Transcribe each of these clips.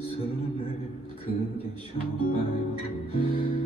숨을 크게 쉬어봐요.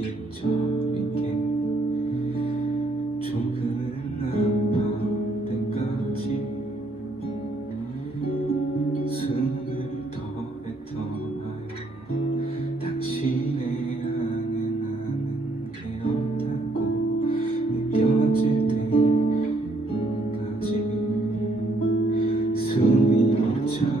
путь.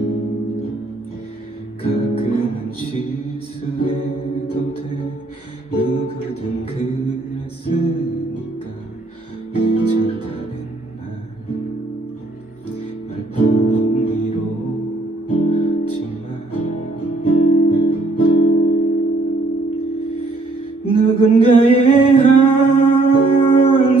누군가의 한숨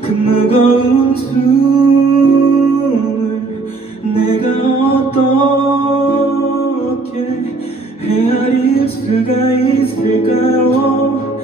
그 무거운 숨을 내가 어떻게 헤아릴 수가 있을까요?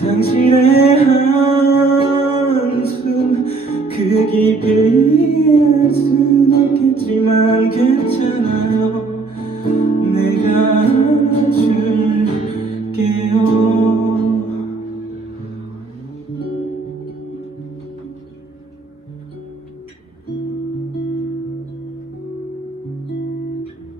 당신의 한숨 그 깊이 이해할 순 없겠지만 괜찮아요. 내가 안아줄게요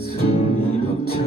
숨이 벅차.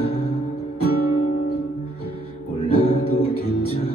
올라도 괜찮아요.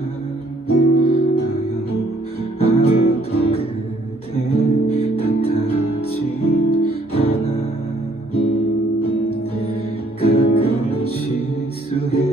아무도 그대 탓하지 않아. 가끔은 실수해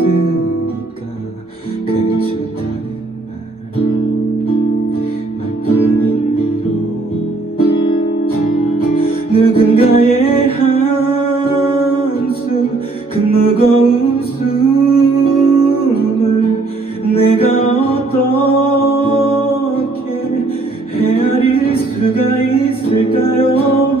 수가 있을까요?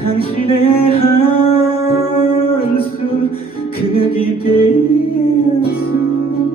당신의 한숨 그 깊이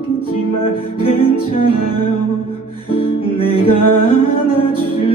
없겠지만 괜찮아요. 내가 안아줄게요.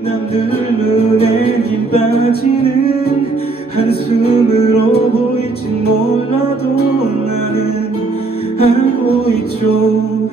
남들 눈에 힘 빠지는 한숨으로 보일진 몰라도 나는 알고 있죠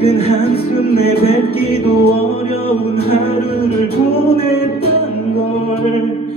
작은 한숨 내뱉기도 어려운 하루를 보냈던 걸.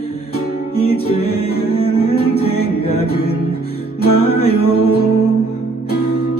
이제는 생각은 마요.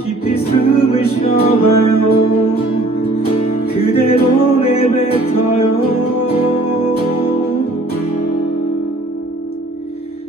깊이 숨을 쉬어봐요. 그대로 내뱉어요.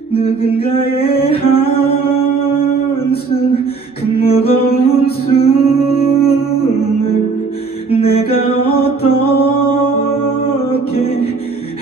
누군가의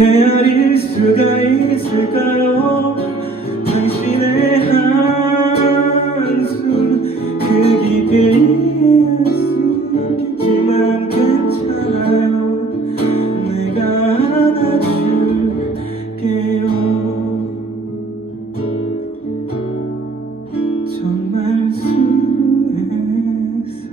헤아릴 수가 있을까요